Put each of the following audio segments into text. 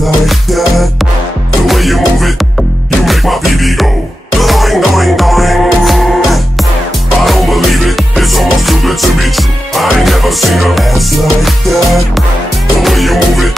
like that. The way you move it, you make my PB go. Going, going, going. I don't believe it, it's almost too good to be true. I ain't never seen a ass like that. The way you move it,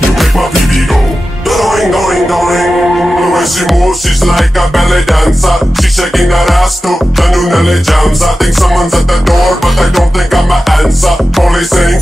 you make my PB go. Going, going. The way she moves, she's like a ballet dancer. She's shaking that ass to the new Nelly jams. I think someone's at the door, but I don't think I'm a answer. Only saying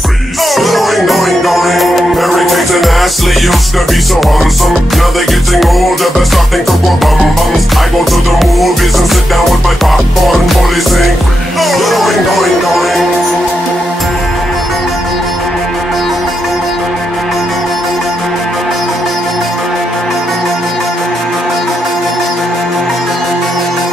so handsome. Now they're getting older, they're starting to go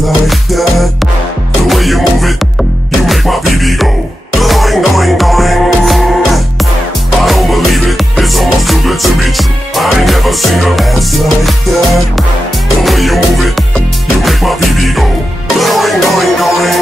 like that. The way you move it, you make my PB go. Going, going, going. I don't believe it, it's almost too good to be true. I ain't never seen a ass like that. The way you move it, you make my PB go. Going, going, going.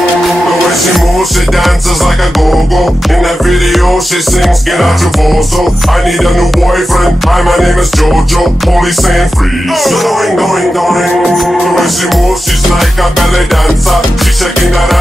The way she moves, she dances like a go-go. In that video, she sings, get out your bozo. I need a new boyfriend. Hi, my name is Jojo. Only saying freeze. Going, going, going. The way she moves, she's like a ballet dancer. She's shaking that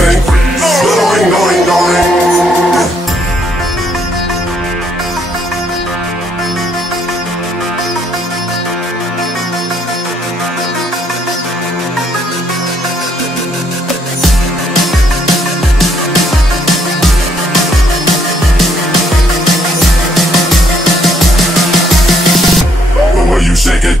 shake it,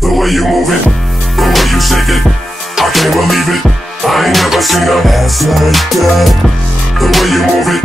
the way you move it, the way you shake it, I can't believe it. I ain't never seen a ass like that. The way you move it,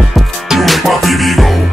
you make my PB go.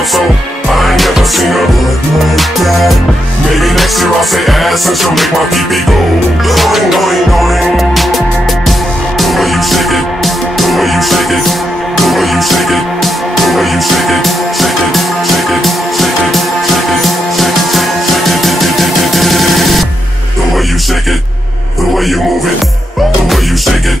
Move it, the way you shake it,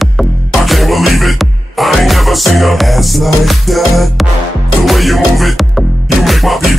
I can't believe it. I ain't never seen a ass like that. The way you move it, you make my PB